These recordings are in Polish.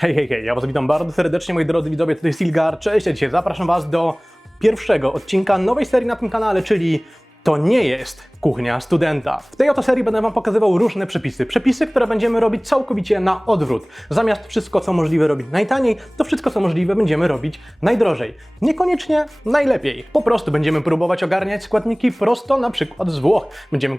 Hej, hej, hej, ja was witam bardzo serdecznie, moi drodzy widzowie, tutaj Silgar, cześć, a dzisiaj zapraszam was do pierwszego odcinka nowej serii na tym kanale, czyli to nie jest kuchnia studenta. W tej oto serii będę wam pokazywał różne przepisy. Przepisy, które będziemy robić całkowicie na odwrót. Zamiast wszystko, co możliwe robić najtaniej, to wszystko, co możliwe będziemy robić najdrożej. Niekoniecznie najlepiej. Po prostu będziemy próbować ogarniać składniki prosto na przykład z Włoch. Będziemy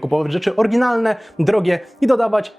kupować rzeczy oryginalne, drogie i dodawać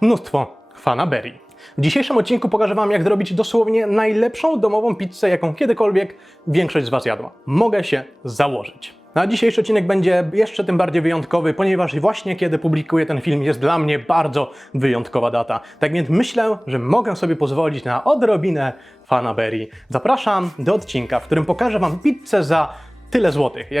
mnóstwo fanaberii. W dzisiejszym odcinku pokażę Wam, jak zrobić dosłownie najlepszą domową pizzę, jaką kiedykolwiek większość z Was jadła. Mogę się założyć. A dzisiejszy odcinek będzie jeszcze tym bardziej wyjątkowy, ponieważ właśnie kiedy publikuję ten film jest dla mnie bardzo wyjątkowa data. Tak więc myślę, że mogę sobie pozwolić na odrobinę fanaberii. Zapraszam do odcinka, w którym pokażę Wam pizzę za tyle złotych. Ja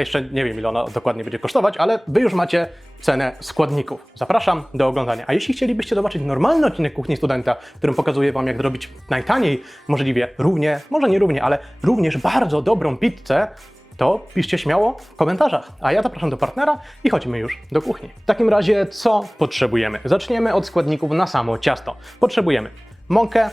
jeszcze nie wiem, ile ona dokładnie będzie kosztować, ale Wy już macie cenę składników. Zapraszam do oglądania. A jeśli chcielibyście zobaczyć normalny odcinek Kuchni Studenta, w którym pokazuję Wam, jak zrobić najtaniej, możliwie równie, może nie równie, ale również bardzo dobrą pizzę, to piszcie śmiało w komentarzach. A ja zapraszam do partnera i chodźmy już do kuchni. W takim razie, co potrzebujemy? Zaczniemy od składników na samo ciasto. Potrzebujemy mąkę,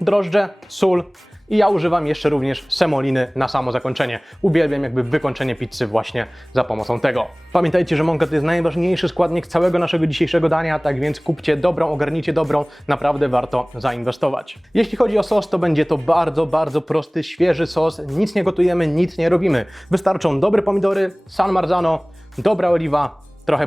drożdże, sól, i ja używam jeszcze również semoliny na samo zakończenie. Uwielbiam jakby wykończenie pizzy właśnie za pomocą tego. Pamiętajcie, że mąka to jest najważniejszy składnik całego naszego dzisiejszego dania, tak więc kupcie dobrą, ogarnijcie dobrą, naprawdę warto zainwestować. Jeśli chodzi o sos, to będzie to bardzo, bardzo prosty, świeży sos. Nic nie gotujemy, nic nie robimy. Wystarczą dobre pomidory, San Marzano, dobra oliwa, trochę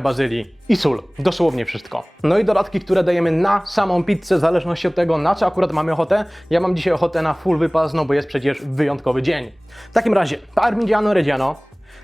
bazylii i sól. Dosłownie wszystko. No i dodatki, które dajemy na samą pizzę, w zależności od tego, na co akurat mamy ochotę. Ja mam dzisiaj ochotę na full wypas, no bo jest przecież wyjątkowy dzień. W takim razie parmigiano reggiano,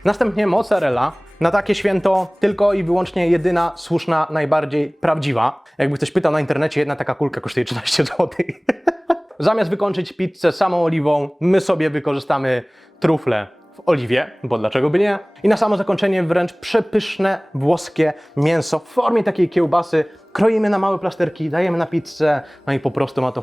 następnie mozzarella. Na takie święto tylko i wyłącznie jedyna, słuszna, najbardziej prawdziwa. Jakby ktoś pytał na internecie, jedna taka kulka kosztuje 13 zł. Zamiast wykończyć pizzę samą oliwą, my sobie wykorzystamy trufle oliwie, bo dlaczego by nie? I na samo zakończenie wręcz przepyszne włoskie mięso w formie takiej kiełbasy. Kroimy na małe plasterki, dajemy na pizzę, no i po prostu ma to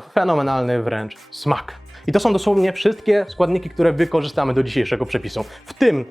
fenomenalny wręcz smak. I to są dosłownie wszystkie składniki, które wykorzystamy do dzisiejszego przepisu. W tym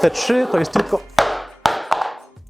te trzy to jest tylko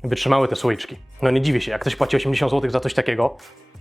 wytrzymały te słoiczki. No nie dziwię się, jak ktoś płaci 80 zł za coś takiego,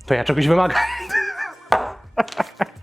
to ja czegoś wymagam.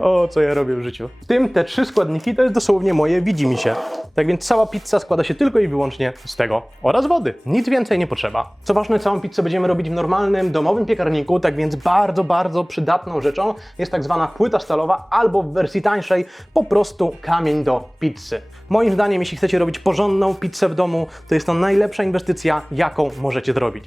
O, co ja robię w życiu. W tym te trzy składniki to jest dosłownie moje widzimy się. Tak więc cała pizza składa się tylko i wyłącznie z tego oraz wody. Nic więcej nie potrzeba. Co ważne, całą pizzę będziemy robić w normalnym, domowym piekarniku, tak więc bardzo, bardzo przydatną rzeczą jest tak zwana płyta stalowa albo w wersji tańszej po prostu kamień do pizzy. Moim zdaniem, jeśli chcecie robić porządną pizzę w domu, to jest to najlepsza inwestycja, jaką możecie zrobić.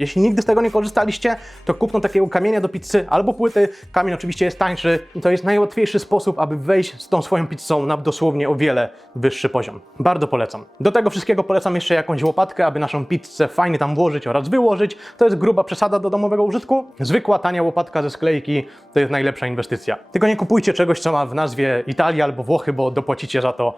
Jeśli nigdy z tego nie korzystaliście, to kupno takiego kamienia do pizzy albo płyty. Kamień oczywiście jest tańszy i to jest najłatwiejszy sposób, aby wejść z tą swoją pizzą na dosłownie o wiele wyższy poziom. Bardzo polecam. Do tego wszystkiego polecam jeszcze jakąś łopatkę, aby naszą pizzę fajnie tam włożyć oraz wyłożyć. To jest gruba przesada do domowego użytku. Zwykła, tania łopatka ze sklejki to jest najlepsza inwestycja. Tylko nie kupujcie czegoś, co ma w nazwie Italia albo Włochy, bo dopłacicie za to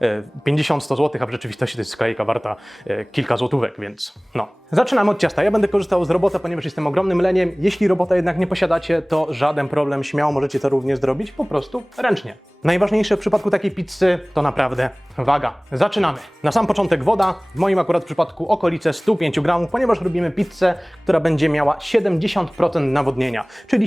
e, 50-100 zł, a w rzeczywistości to jest sklejka warta e, kilka złotówek, więc no. Zaczynamy od ciasta. Ja będę korzystał z robota, ponieważ jestem ogromnym leniem. Jeśli robota jednak nie posiadacie, to żaden problem, śmiało możecie to również zrobić, po prostu ręcznie. Najważniejsze w przypadku takiej pizzy to naprawdę waga. Zaczynamy. Na sam początek woda, w moim akurat przypadku okolice 105 gramów, ponieważ robimy pizzę, która będzie miała 70% nawodnienia, czyli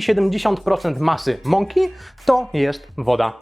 70% masy mąki to jest woda.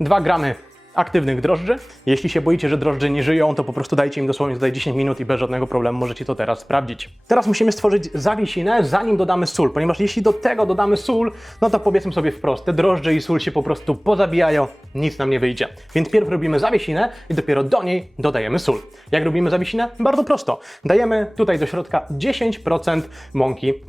2 gramy aktywnych drożdży. Jeśli się boicie, że drożdże nie żyją, to po prostu dajcie im dosłownie tutaj 10 minut i bez żadnego problemu możecie to teraz sprawdzić. Teraz musimy stworzyć zawiesinę, zanim dodamy sól, ponieważ jeśli do tego dodamy sól, no to powiedzmy sobie wprost, te drożdże i sól się po prostu pozabijają, nic nam nie wyjdzie. Więc pierw robimy zawiesinę i dopiero do niej dodajemy sól. Jak robimy zawiesinę? Bardzo prosto. Dajemy tutaj do środka 10% mąki. W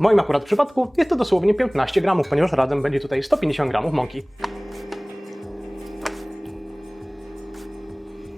moim akurat przypadku jest to dosłownie 15 gramów, ponieważ razem będzie tutaj 150 gramów mąki.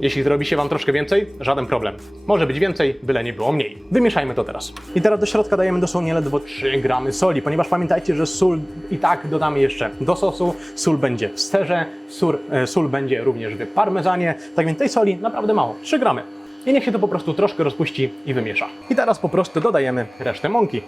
Jeśli zrobi się Wam troszkę więcej, żaden problem. Może być więcej, byle nie było mniej. Wymieszajmy to teraz. I teraz do środka dajemy dosłownie ledwo 3 gramy soli, ponieważ pamiętajcie, że sól i tak dodamy jeszcze do sosu, sól będzie w serze, sól, e, sól będzie również w parmezanie, tak więc tej soli naprawdę mało, 3 gramy. I niech się to po prostu troszkę rozpuści i wymiesza. I teraz po prostu dodajemy resztę mąki.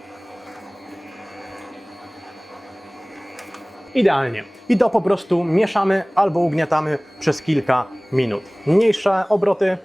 Idealnie. I to po prostu mieszamy albo ugniatamy przez kilka minut. Mniejsze obroty.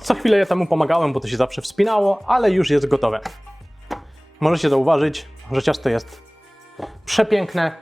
Co chwilę ja temu pomagałem, bo to się zawsze wspinało, ale już jest gotowe. Możecie zauważyć, że ciasto jest przepiękne,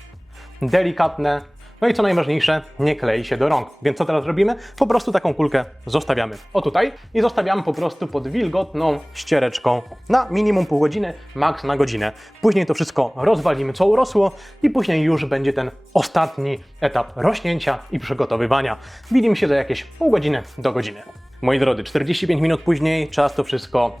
delikatne, no i co najważniejsze, nie klei się do rąk. Więc co teraz robimy? Po prostu taką kulkę zostawiamy. O tutaj i zostawiamy po prostu pod wilgotną ściereczką na minimum pół godziny, maks na godzinę. Później to wszystko rozwalimy, co urosło i później już będzie ten ostatni etap rośnięcia i przygotowywania. Widzimy się za jakieś pół godziny do godziny. Moi drodzy, 45 minut później czas to wszystko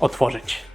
otworzyć.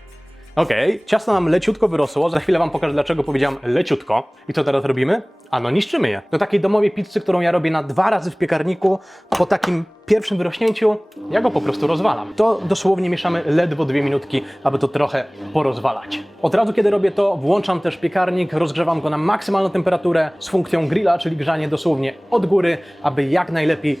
Okej, ciasto nam leciutko wyrosło. Za chwilę Wam pokażę, dlaczego powiedziałem leciutko. I co teraz robimy? Ano, niszczymy je. Do takiej domowej pizzy, którą ja robię na dwa razy w piekarniku, po takim pierwszym wyrośnięciu, ja go po prostu rozwalam. To dosłownie mieszamy ledwo dwie minutki, aby to trochę porozwalać. Od razu, kiedy robię to, włączam też piekarnik, rozgrzewam go na maksymalną temperaturę z funkcją grilla, czyli grzanie dosłownie od góry, aby jak najlepiej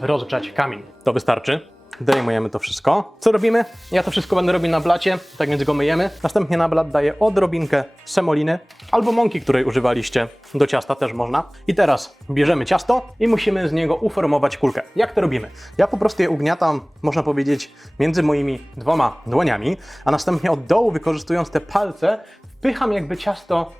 rozgrzać kamień. To wystarczy. Dejmujemy to wszystko. Co robimy? Ja to wszystko będę robił na blacie, tak więc go myjemy. Następnie na blat daję odrobinkę semoliny albo mąki, której używaliście do ciasta, też można. I teraz bierzemy ciasto i musimy z niego uformować kulkę. Jak to robimy? Ja po prostu je ugniatam, można powiedzieć, między moimi dwoma dłoniami, a następnie od dołu, wykorzystując te palce, wpycham jakby ciasto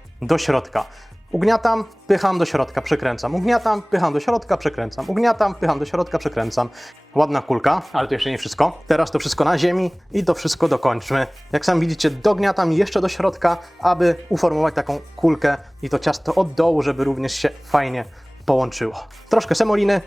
do środka. Ugniatam, pycham do środka, przekręcam. Ugniatam, pycham do środka, przekręcam. Ugniatam, pycham do środka, przekręcam. Ładna kulka, ale to jeszcze nie wszystko. Teraz to wszystko na ziemi i to wszystko dokończmy. Jak sam widzicie, dogniatam jeszcze do środka, aby uformować taką kulkę i to ciasto od dołu, żeby również się fajnie połączyło. Troszkę semoliny,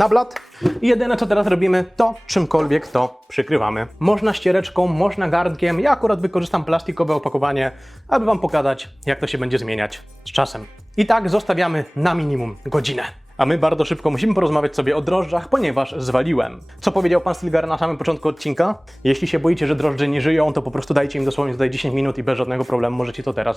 na blat. I jedyne co teraz robimy, to czymkolwiek to przykrywamy. Można ściereczką, można gardkiem. Ja akurat wykorzystam plastikowe opakowanie, aby Wam pokazać, jak to się będzie zmieniać z czasem. I tak zostawiamy na minimum godzinę. A my bardzo szybko musimy porozmawiać sobie o drożdżach, ponieważ zwaliłem. Co powiedział pan Stilgar na samym początku odcinka? Jeśli się boicie, że drożdże nie żyją, to po prostu dajcie im dosłownie tutaj 10 minut i bez żadnego problemu możecie to teraz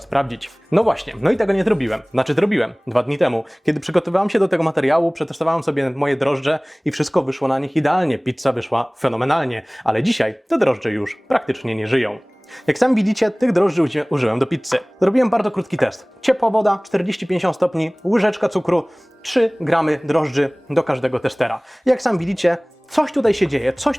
sprawdzić. No właśnie, no i tego nie zrobiłem. Znaczy zrobiłem dwa dni temu. Kiedy przygotowywałem się do tego materiału, przetestowałem sobie moje drożdże i wszystko wyszło na nich idealnie. Pizza wyszła fenomenalnie, ale dzisiaj te drożdże już praktycznie nie żyją. Jak sami widzicie, tych drożdży użyłem do pizzy. Zrobiłem bardzo krótki test. Ciepła woda, 40-50 stopni, łyżeczka cukru, 3 gramy drożdży do każdego testera. Jak sam widzicie, coś tutaj się dzieje, coś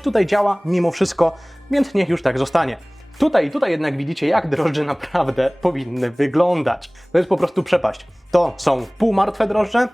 tutaj działa mimo wszystko, więc niech już tak zostanie. Tutaj, tutaj jednak widzicie, jak drożdże naprawdę powinny wyglądać. To jest po prostu przepaść. To są półmartwe drożdże,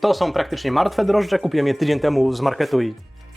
to są praktycznie martwe drożdże. Kupiłem je tydzień temu z marketu i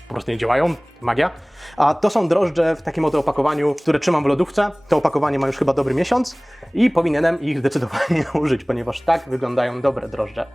po prostu nie działają, magia. A to są drożdże w takim oto opakowaniu, które trzymam w lodówce. To opakowanie ma już chyba dobry miesiąc i powinienem ich zdecydowanie użyć, ponieważ tak wyglądają dobre drożdże.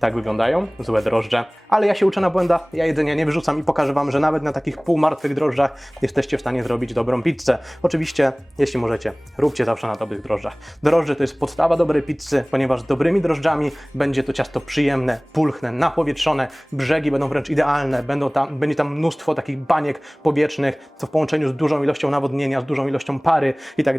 Tak wyglądają złe drożdże. Ale ja się uczę na błędach, ja jedzenia nie wyrzucam i pokażę Wam, że nawet na takich półmartwych drożdżach jesteście w stanie zrobić dobrą pizzę. Oczywiście, jeśli możecie, róbcie zawsze na dobrych drożdżach. Drożdże to jest podstawa dobrej pizzy, ponieważ dobrymi drożdżami będzie to ciasto przyjemne, pulchne, napowietrzone, brzegi będą wręcz idealne, będą tam, będzie tam mnóstwo takich baniek powietrznych, co w połączeniu z dużą ilością nawodnienia, z dużą ilością pary i tak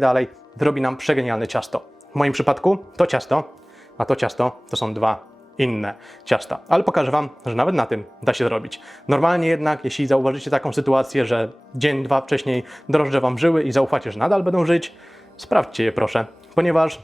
dalej, zrobi nam przegenialne ciasto. W moim przypadku to ciasto, a to ciasto to są dwa inne ciasta. Ale pokażę Wam, że nawet na tym da się zrobić. Normalnie jednak, jeśli zauważycie taką sytuację, że dzień, dwa wcześniej drożdże Wam żyły i zaufacie, że nadal będą żyć, sprawdźcie je proszę, ponieważ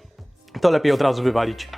to lepiej od razu wywalić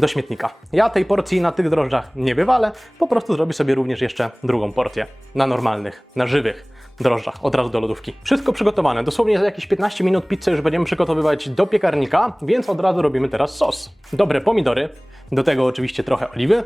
do śmietnika. Ja tej porcji na tych drożdżach nie wywalę, po prostu zrobię sobie również jeszcze drugą porcję na normalnych, na żywych drożdżach, od razu do lodówki. Wszystko przygotowane. Dosłownie za jakieś 15 minut pizzę już będziemy przygotowywać do piekarnika, więc od razu robimy teraz sos. Dobre pomidory, do tego oczywiście trochę oliwy,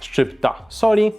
szczypta soli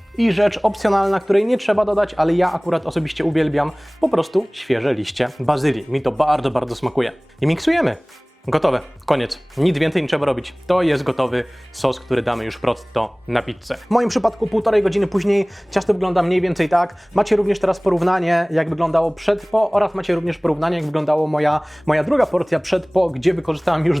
i rzecz opcjonalna, której nie trzeba dodać, ale ja akurat osobiście uwielbiam, po prostu świeże liście bazylii. Mi to bardzo, bardzo smakuje. I miksujemy. Gotowe, koniec. Nic więcej nie trzeba robić. To jest gotowy sos, który damy już prosto na pizzę. W moim przypadku półtorej godziny później ciasto wygląda mniej więcej tak. Macie również teraz porównanie, jak wyglądało przed po oraz macie również porównanie, jak wyglądało moja, moja druga porcja przed po, gdzie wykorzystałem już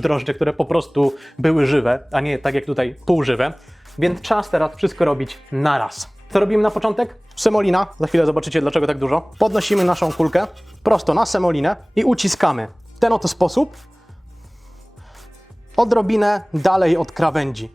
drożdże, które po prostu były żywe, a nie tak jak tutaj półżywe. Więc czas teraz wszystko robić naraz. Co robimy na początek? Semolina. Za chwilę zobaczycie, dlaczego tak dużo. Podnosimy naszą kulkę prosto na semolinę i uciskamy w ten oto sposób odrobinę dalej od krawędzi.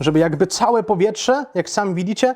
Żeby jakby całe powietrze, jak sami widzicie,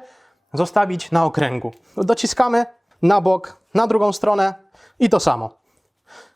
zostawić na okręgu. Dociskamy na bok, na drugą stronę i to samo.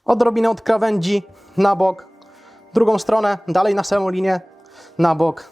Odrobinę od krawędzi, na bok, drugą stronę, dalej na samą linię, na bok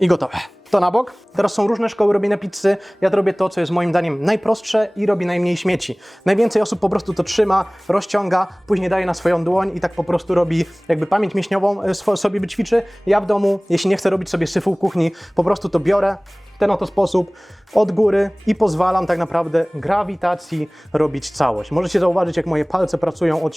i gotowe. To na bok. Teraz są różne szkoły robienia pizzy. Ja robię to, co jest moim zdaniem najprostsze i robi najmniej śmieci. Najwięcej osób po prostu to trzyma, rozciąga, później daje na swoją dłoń i tak po prostu robi jakby pamięć mięśniową e, sobie wyćwiczy. Ja w domu, jeśli nie chcę robić sobie syfu w kuchni, po prostu to biorę ten oto sposób od góry i pozwalam tak naprawdę grawitacji robić całość. Możecie zauważyć, jak moje palce pracują od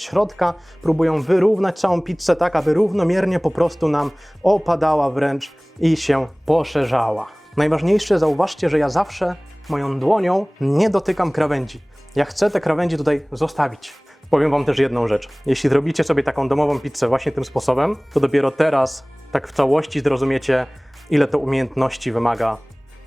środka, próbują wyrównać całą pizzę tak, aby równomiernie po prostu nam opadała wręcz i się poszerzała. Najważniejsze, zauważcie, że ja zawsze moją dłonią nie dotykam krawędzi. Ja chcę te krawędzie tutaj zostawić. Powiem Wam też jedną rzecz. Jeśli zrobicie sobie taką domową pizzę właśnie tym sposobem, to dopiero teraz tak w całości zrozumiecie, ile to umiejętności wymaga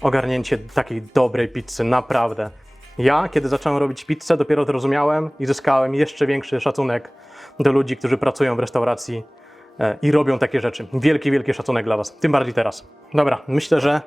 ogarnięcie takiej dobrej pizzy, naprawdę. Ja, kiedy zacząłem robić pizzę, dopiero zrozumiałem i zyskałem jeszcze większy szacunek do ludzi, którzy pracują w restauracji e, i robią takie rzeczy. Wielki, wielki szacunek dla Was, tym bardziej teraz. Dobra, myślę, że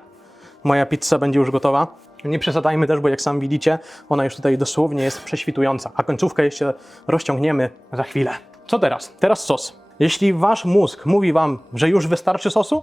moja pizza będzie już gotowa. Nie przesadzajmy też, bo jak sam widzicie, ona już tutaj dosłownie jest prześwitująca, a końcówkę jeszcze rozciągniemy za chwilę. Co teraz? Teraz sos. Jeśli Wasz mózg mówi Wam, że już wystarczy sosu,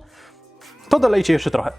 to dolejcie jeszcze trochę.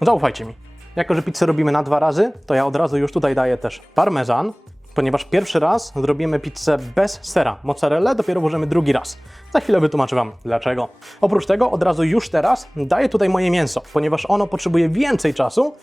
Zaufajcie mi. Jako, że pizzę robimy na dwa razy, to ja od razu już tutaj daję też parmezan, ponieważ pierwszy raz zrobimy pizzę bez sera. Mozzarella dopiero możemy drugi raz. Za chwilę wytłumaczę Wam dlaczego. Oprócz tego od razu już teraz daję tutaj moje mięso, ponieważ ono potrzebuje więcej czasu,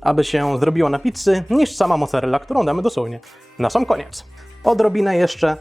aby się zrobiło na pizzy, niż sama mozzarella, którą damy dosłownie na sam koniec. Odrobinę jeszcze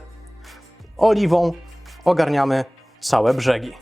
oliwą ogarniamy całe brzegi.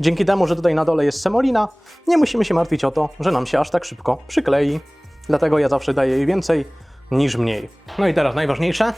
Dzięki temu, że tutaj na dole jest semolina, nie musimy się martwić o to, że nam się aż tak szybko przyklei. Dlatego ja zawsze daję jej więcej niż mniej. No i teraz najważniejsze.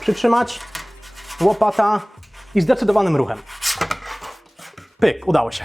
Przytrzymać, łopata i zdecydowanym ruchem. Pyk, udało się.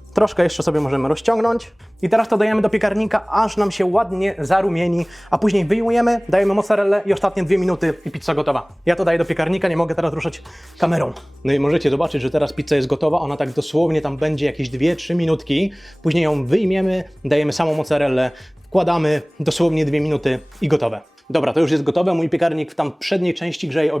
Troszkę jeszcze sobie możemy rozciągnąć. I teraz to dajemy do piekarnika, aż nam się ładnie zarumieni, a później wyjmujemy, dajemy mozzarellę i ostatnie dwie minuty i pizza gotowa. Ja to daję do piekarnika, nie mogę teraz ruszać kamerą. No i możecie zobaczyć, że teraz pizza jest gotowa, ona tak dosłownie tam będzie jakieś 2-3 minutki. Później ją wyjmiemy, dajemy samą mozzarellę, wkładamy dosłownie 2 minuty i gotowe. Dobra, to już jest gotowe, mój piekarnik w tam przedniej części grzeje o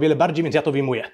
wiele bardziej, więc ja to wyjmuję.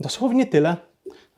Dosłownie tyle.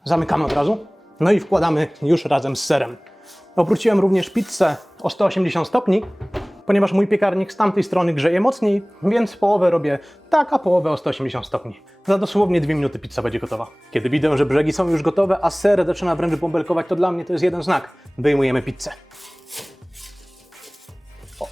Zamykamy od razu. No i wkładamy już razem z serem. Obróciłem również pizzę o 180 stopni, ponieważ mój piekarnik z tamtej strony grzeje mocniej, więc połowę robię tak, a połowę o 180 stopni. Za dosłownie 2 minuty pizza będzie gotowa. Kiedy widzę, że brzegi są już gotowe, a ser zaczyna wręcz bąbelkować, to dla mnie to jest jeden znak. Wyjmujemy pizzę.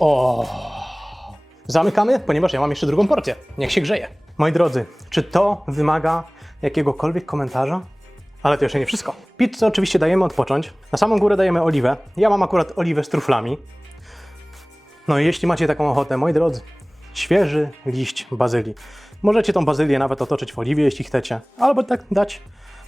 O. Zamykamy, ponieważ ja mam jeszcze drugą porcję. Niech się grzeje. Moi drodzy, czy to wymaga jakiegokolwiek komentarza? Ale to jeszcze nie wszystko. Pizzę oczywiście dajemy odpocząć. Na samą górę dajemy oliwę. Ja mam akurat oliwę z truflami. No i jeśli macie taką ochotę, moi drodzy, świeży liść bazylii. Możecie tą bazylię nawet otoczyć w oliwie, jeśli chcecie, albo tak dać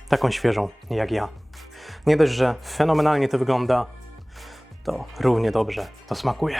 taką świeżą, jak ja. Nie dość, że fenomenalnie to wygląda, to równie dobrze to smakuje.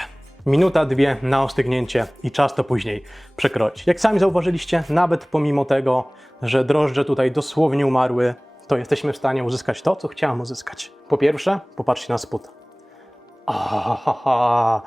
Minuta, dwie na ostygnięcie i czas to później przekroić. Jak sami zauważyliście, nawet pomimo tego, że drożdże tutaj dosłownie umarły, to jesteśmy w stanie uzyskać to, co chciałem uzyskać. Po pierwsze, popatrzcie na spód. Ahaha,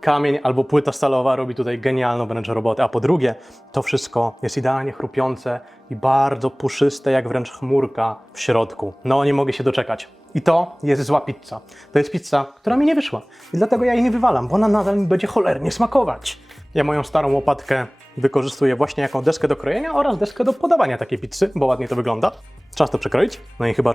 kamień albo płyta stalowa robi tutaj genialną wręcz robotę. A po drugie, to wszystko jest idealnie chrupiące i bardzo puszyste, jak wręcz chmurka w środku. No, nie mogę się doczekać. I to jest zła pizza. To jest pizza, która mi nie wyszła. I dlatego ja jej nie wywalam, bo ona nadal mi będzie cholernie smakować. Ja moją starą łopatkę wykorzystuję właśnie jako deskę do krojenia oraz deskę do podawania takiej pizzy, bo ładnie to wygląda. Czas to przekroić. No i chyba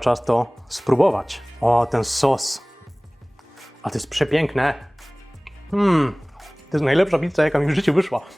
czas to spróbować. O, ten sos. A to jest przepiękne. Hmm, to jest najlepsza pizza, jaka mi w życiu wyszła.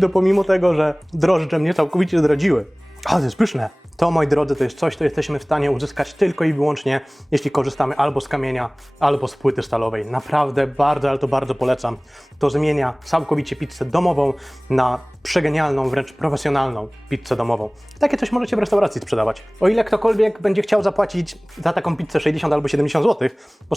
To pomimo tego, że drożdże mnie całkowicie zdradziły. Ale to jest pyszne. To, moi drodzy, to jest coś, co jesteśmy w stanie uzyskać tylko i wyłącznie, jeśli korzystamy albo z kamienia, albo z płyty stalowej. Naprawdę bardzo, ale to bardzo polecam. To zmienia całkowicie pizzę domową na przegenialną, wręcz profesjonalną pizzę domową. Takie coś możecie w restauracji sprzedawać. O ile ktokolwiek będzie chciał zapłacić za taką pizzę 60 albo 70 zł, bo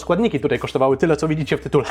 składniki tutaj kosztowały tyle, co widzicie w tytule.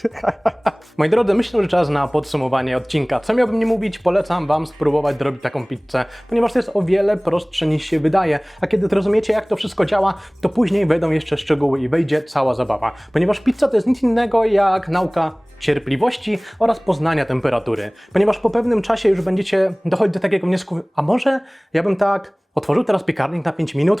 Moi drodzy, myślę, że czas na podsumowanie odcinka. Co miałbym nie mówić, polecam Wam spróbować zrobić taką pizzę, ponieważ to jest o wiele prostsze niż się wydaje. A kiedy zrozumiecie, jak to wszystko działa, to później wejdą jeszcze szczegóły i wejdzie cała zabawa. Ponieważ pizza to jest nic innego jak nauka cierpliwości oraz poznania temperatury. Ponieważ po pewnym czasie już będziecie dochodzić do takiego wniosku, a może ja bym tak otworzył teraz piekarnik na 5 minut,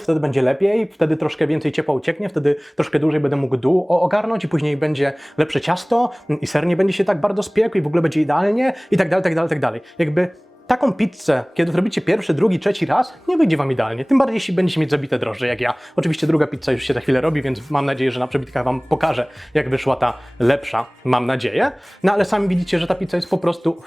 wtedy będzie lepiej, wtedy troszkę więcej ciepła ucieknie, wtedy troszkę dłużej będę mógł dół ogarnąć i później będzie lepsze ciasto i ser nie będzie się tak bardzo spiekł i w ogóle będzie idealnie i tak dalej, tak dalej, tak dalej. Jakby taką pizzę, kiedy zrobicie pierwszy, drugi, trzeci raz, nie wyjdzie Wam idealnie. Tym bardziej, jeśli będziecie mieć zabite drożdże, jak ja. Oczywiście druga pizza już się za chwilę robi, więc mam nadzieję, że na przebitkach Wam pokażę, jak wyszła ta lepsza. Mam nadzieję. No ale sami widzicie, że ta pizza jest po prostu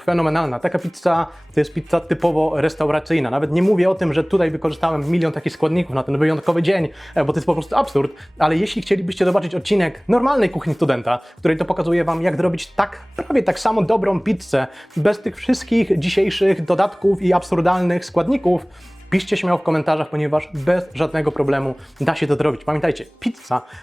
fenomenalna. Taka pizza to jest pizza typowo restauracyjna. Nawet nie mówię o tym, że tutaj wykorzystałem milion takich składników na ten wyjątkowy dzień, e, bo to jest po prostu absurd. Ale jeśli chcielibyście zobaczyć odcinek normalnej kuchni studenta, w której to pokazuje Wam, jak zrobić tak, prawie tak samo dobrą pizzę, bez tych wszystkich dzisiejszych dodatków i absurdalnych składników, Piszcie śmiało w komentarzach, ponieważ bez żadnego problemu da się to zrobić. Pamiętajcie, pizza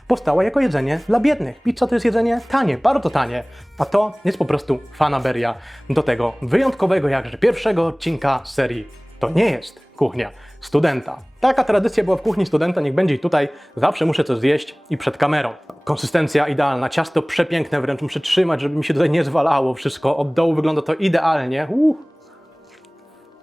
powstała jako jedzenie dla biednych. Pizza to jest jedzenie tanie, bardzo tanie, a to jest po prostu fanaberia do tego wyjątkowego jakże pierwszego odcinka serii. To nie jest kuchnia studenta. Taka tradycja była w kuchni studenta, niech będzie i tutaj. Zawsze muszę coś zjeść i przed kamerą. Konsystencja idealna, ciasto przepiękne, wręcz muszę trzymać, żeby mi się tutaj nie zwalało wszystko. Od dołu wygląda to idealnie.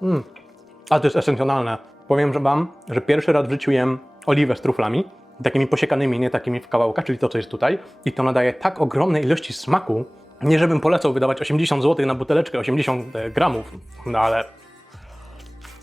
Uh. Ale to jest esencjonalne. Powiem że wam, że pierwszy raz w życiu jem oliwę z truflami, takimi posiekanymi, nie takimi w kawałkach, czyli to, co jest tutaj. I to nadaje tak ogromnej ilości smaku, nie żebym polecał wydawać 80 zł na buteleczkę, 80 gramów, no ale...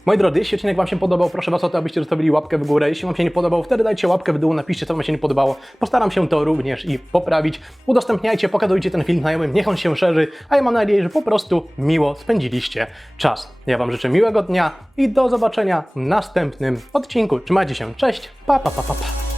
Moi drodzy, jeśli odcinek Wam się podobał, proszę Was o to, abyście zostawili łapkę w górę. Jeśli Wam się nie podobał, wtedy dajcie łapkę w dół, napiszcie, co Wam się nie podobało. Postaram się to również i poprawić. Udostępniajcie, pokazujcie ten film znajomym, niech on się szerzy, a ja mam nadzieję, że po prostu miło spędziliście czas. Ja Wam życzę miłego dnia i do zobaczenia w następnym odcinku. Trzymajcie się, cześć, pa pa pa pa pa.